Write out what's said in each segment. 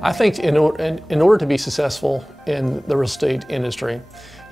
I think in, or, in, in, order to be successful in the real estate industry,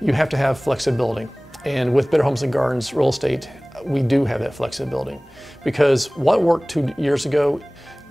you have to have flexibility. And with Better Homes and Gardens Real Estate, we do have that flexibility. Because what worked two years ago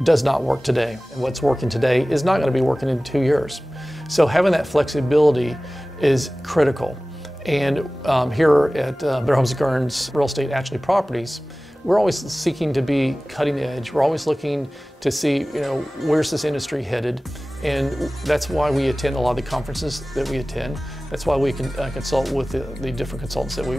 does not work today. And what's working today is not going to be working in two years. So having that flexibility is critical. And um, here at uh, Better Homes and Gardens Real Estate Atchley Properties, we're always seeking to be cutting edge. We're always looking to see, you know, where's this industry headed? And that's why we attend a lot of the conferences that we attend. That's why we can uh, consult with the, the, different consultants that we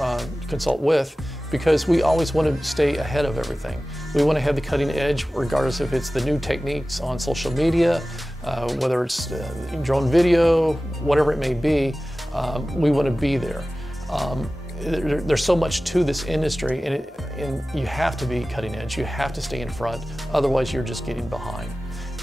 uh, consult with, because we always want to stay ahead of everything. We want to have the cutting edge, regardless if it's the new techniques on social media, uh, whether it's uh, drone video, whatever it may be, um, we want to be there. Um, there, there's so much to this industry and, it, and you have to be cutting edge. You have to stay in front, otherwise you're just getting behind.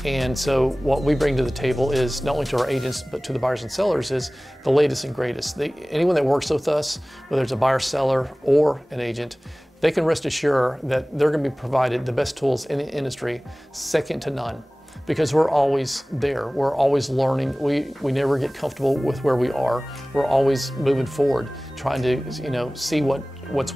And so what we bring to the table is not only to our agents, but to the buyers and sellers is the latest and greatest. They, anyone that works with us, whether it's a buyer, seller, or an agent, they can rest assured that they're gonna be provided the best tools in the industry, second to none because we're always there. We're always learning. We, we never get comfortable with where we are. We're always moving forward, trying to you know see what, what's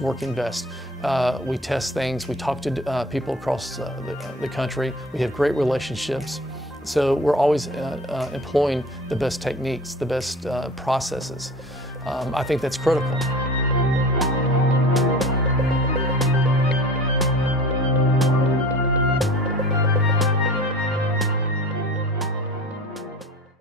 working best. Uh, we test things. We talk to uh, people across uh, the, the, country. We have great relationships. So we're always uh, uh, employing the best techniques, the best uh, processes. Um, I think that's critical.